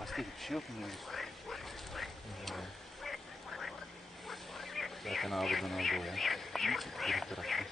Başka bir şey yok mu? Zaten abi buradan aldı o ya. Bir tarafta.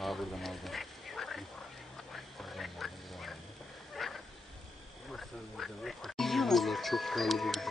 Aa buradan aldı. Diyorlar çok pahalı bir biber.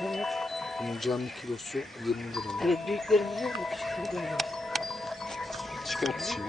Evet. Bunun canlı kilosu 20 lira. Evet büyüklerini biliyor musun? Küçükleri bilmiyorum. Çıkart şimdi.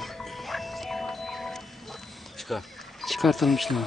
Çıkar. Çıkartalım şimdi.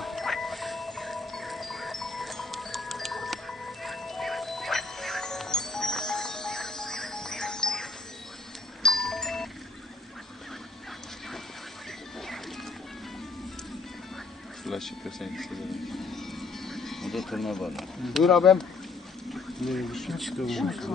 Flash çıkarsan yükselir. Bu da turna var. Buyur abim.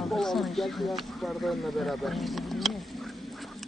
Baksana. Gel biraz bardağınla beraber.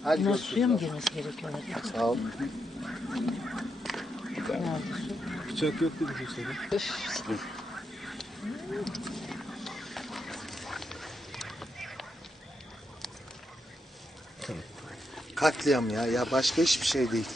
Hadi görüşürüz suya mı girmesi gerekiyor? Sağ ol. Bıçak yok dedi kimsede. Katliam ya. Ya başka hiçbir şey değil.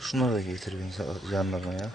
Şunları da getir benim yanlarına ya.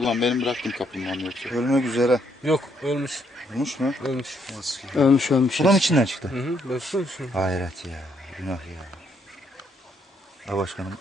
Ulan benim bıraktım kaplumbağam yoksa. Ölmek üzere. Yok ölmüş. Olmuş mu? Ölmüş. Ölmüş ölmüş. Buranın içinden çıktı. Hı hı. Baksana şunu. Hayret ya. Günah ya. Ha başkanım.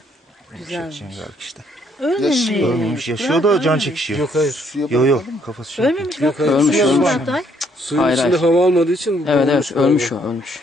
Güzelmiş. Galiba işte. Ölmemiş. Ölmemiş. Yaşıyor da can çekişiyor. Yok hayır. Yok yok. Kafası şey. Ölmemiş Yok, hayır. Ölmüş, Suya ölmüş. bak Hatay. Suyun Hayır, içinde hayır. hava almadığı için Evet evet ölmüş o ölmüş.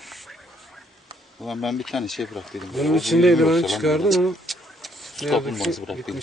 Ulan ben bir tane şey bıraktıydım. O içindeydi ben çıkardım onu. Su ki bıraktıydım.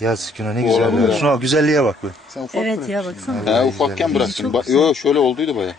Yaz günah ne güzel. olabilir. ya. Şuna bak, güzelliğe bak be. Sen ufak Evet ya baksana. He ufakken bıraktım. Ba-. Yo şöyle olduydu baya.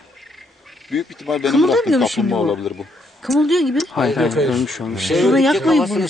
Büyük bir ihtimal benim Kımıldamıyor bıraktığım mu şimdi kaplumbağa bu? olabilir bu. Kımıldıyor gibi. Hayır hayır hayır. ölmüş ölmüş. Şey, Şunu yakmayın bunu.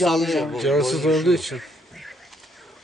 Cansız olduğu için.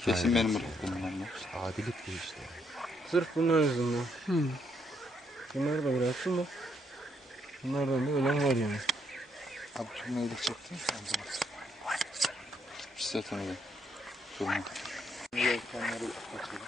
Kesin benim bıraktığım bunlar. Adilik bu işte. Sırf bunlar yüzünden. Bunları da bıraktım da. Bunlardan da ölen var yani. Abi turnayı da çektin mi sen de? Pis zaten öyle. Yelkenleri açalım.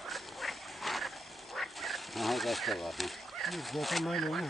Aha gazete var. Ha. Zaten aynı ama.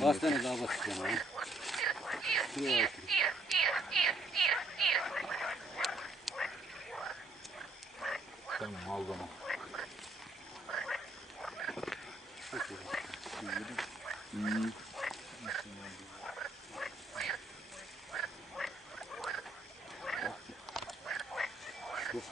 Gazeteni daha basacağım ha. Şuraya bak. Tamam al bunu.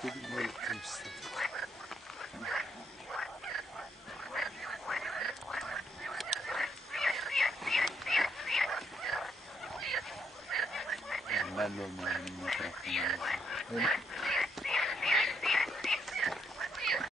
Köfte gibi böyle tutmuşsun. Ben de. Ne taraftan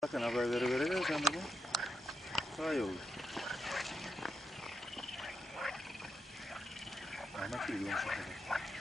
Bakın haber vere vere vere sen de bu. Daha iyi olur. Ahmet gibi yumuşak kadar.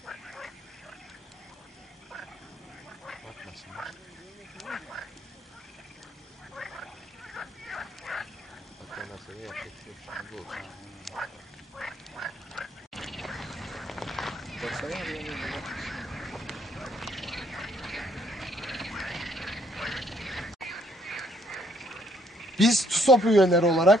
Biz TUSOP üyeleri olarak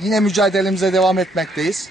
yine mücadelemize devam etmekteyiz.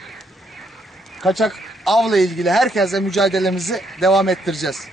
Kaçak avla ilgili herkese mücadelemizi devam ettireceğiz.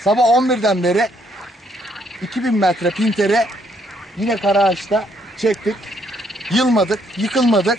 Sabah 11'den beri 2000 metre pinteri yine Karaağaç'ta çektik. Yılmadık, yıkılmadık.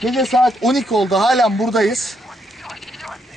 Gece saat 12 oldu halen buradayız.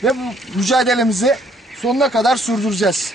Ve bu mücadelemizi sonuna kadar sürdüreceğiz.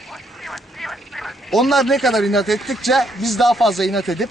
Onlar ne kadar inat ettikçe biz daha fazla inat edip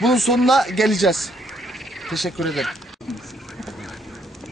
bunun sonuna geleceğiz. Teşekkür ederim.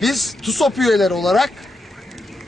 Biz TUSOP üyeleri olarak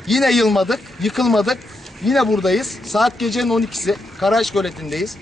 yine yılmadık, yıkılmadık. Yine buradayız. Saat gecenin 12'si. Karaş Göleti'ndeyiz.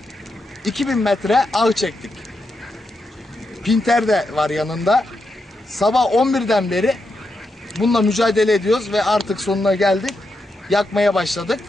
2000 metre ağ çektik. Pinter de var yanında. Sabah 11'den beri bununla mücadele ediyoruz ve artık sonuna geldik. Yakmaya başladık.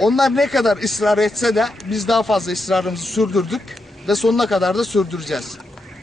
Onlar ne kadar ısrar etse de biz daha fazla ısrarımızı sürdürdük ve sonuna kadar da sürdüreceğiz.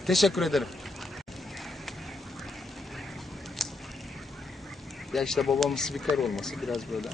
Teşekkür ederim. Ya işte babamın spiker olması biraz böyle.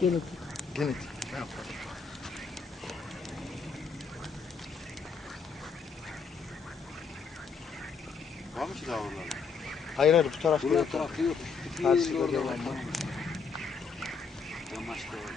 Genetik. Genetik. Ne yapalım? Mı ki daha oralarda? Hayır hayır bu tarafta Bunun yok. tarafta yok. Yerinde orada var. var. Yamaçta var.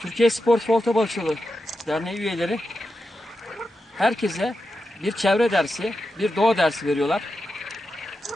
Türkiye Spor Volta Balıkçılığı Derneği üyeleri herkese bir çevre dersi, bir doğa dersi veriyorlar.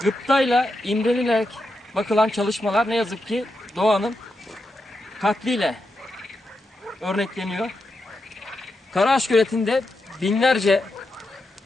Gıptayla imrenilerek bakılan çalışmalar ne yazık ki doğanın katliyle örnekleniyor. Karaağaç Göleti'nde binlerce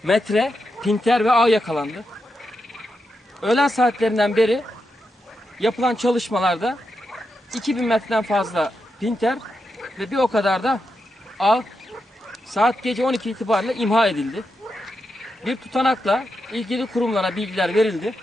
metre pinter ve ağ yakalandı. Öğlen saatlerinden beri yapılan çalışmalarda 2000 metreden fazla pinter ve bir o kadar da ağ saat gece 12 itibariyle imha edildi. Bir tutanakla ilgili kurumlara bilgiler verildi.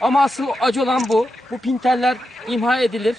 Ama asıl acı olan bu. Bu pinterler imha edilir.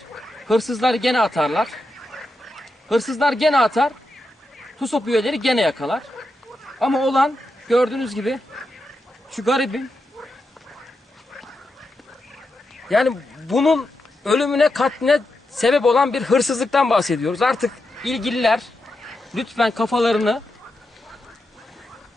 Hırsızlar gene atarlar. Hırsızlar gene atar. TUSOP üyeleri gene yakalar. Ama olan gördüğünüz gibi şu garibin yani bunun ölümüne katline sebep olan bir hırsızlıktan bahsediyoruz. Artık ilgililer lütfen kafalarını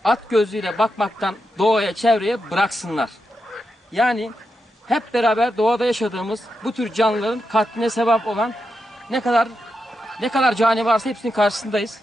at gözüyle bakmaktan doğaya, çevreye bıraksınlar. Yani hep beraber doğada yaşadığımız bu tür canlıların katline sebep olan ne kadar ne kadar cani varsa hepsinin karşısındayız.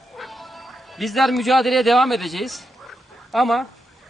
Bizler mücadeleye devam edeceğiz. Ama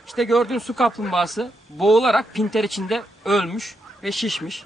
işte gördüğün su kaplumbağası boğularak pinter içinde ölmüş ve şişmiş.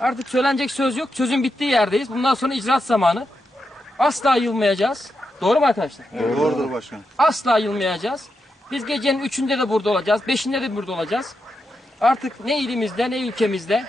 Artık söylenecek söz yok. Sözün bittiği yerdeyiz. Bundan sonra icraat zamanı. Asla yılmayacağız. Doğru mu arkadaşlar? Doğrudur başkanım. Asla yılmayacağız. Biz gecenin üçünde de burada olacağız. Beşinde de burada olacağız. Artık ne ilimizde ne ülkemizde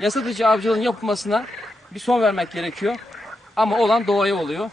yasa dışı avcılığın yapılmasına bir son vermek gerekiyor. Ama olan doğaya oluyor.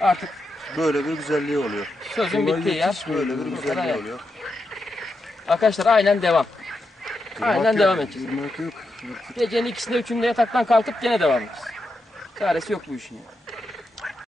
Artık Böyle bir güzelliği oluyor. sözün bittiği yer. Böyle bir güzelliği oluyor. Arkadaşlar aynen devam. Aynen yok, devam edeceğiz. Yok. Gecenin ikisinde üçünde yataktan kalkıp gene devam edeceğiz. Çaresi yok bu işin. yani.